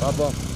Tá bom.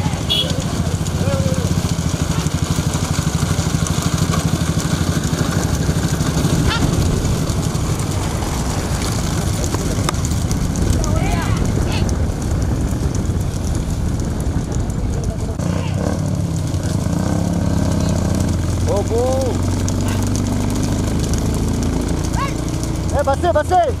você!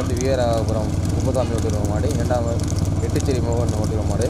வந்து வீரராகபுரம் முப்பதாம் ஓட்டுகிற மாடு இரண்டாவது எட்டுச்சேரி மோகன் ஓட்டுகிற மாடு.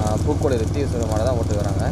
பூக்கோடி பூக்கோளை ரித்தீஸ்வர தான் ஓட்டு வராங்க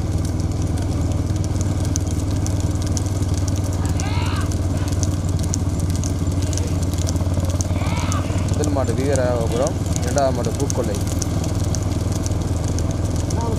முதல் மாடு வீரராகபுரம் இரண்டாவது மாடு பூக்கொள்ளை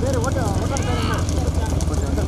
பேர் ஓட்ட ஓட்டார் பேர் என்ன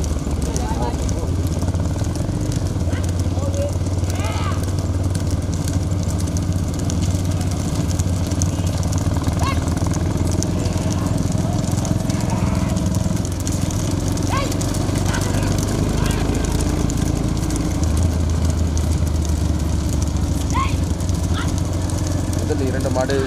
முதல் இரண்டு மாடு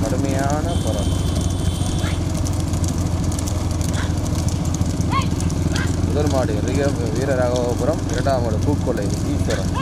கடுமையான போராட்டம் முதல் மாடு வீர வீரராகவபுரம் இரண்டாம் மாடு பூக்கொள்ளை ஈஸ்வரன்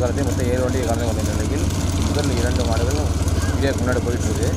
காலத்தில் மொத்தம் ஏழு வண்டி கலந்து கொண்ட நிலையில் முதல் இரண்டு மாடுகளும் வீடியோக்கு முன்னாடி போயிட்டுருக்கு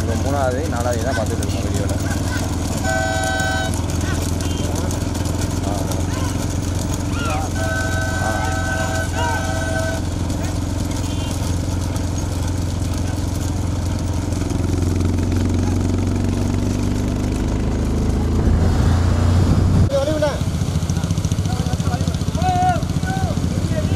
இப்போ மூணாவது நாலாவது தான் பார்த்துட்டு இருக்கோம் வீடியோவில்.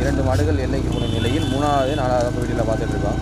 இரண்டு மாடுகள் எல்லைக்கு போன நிலையில் மூணாவது நாலாவது வீட்டில் பார்த்துட்ருக்கோம்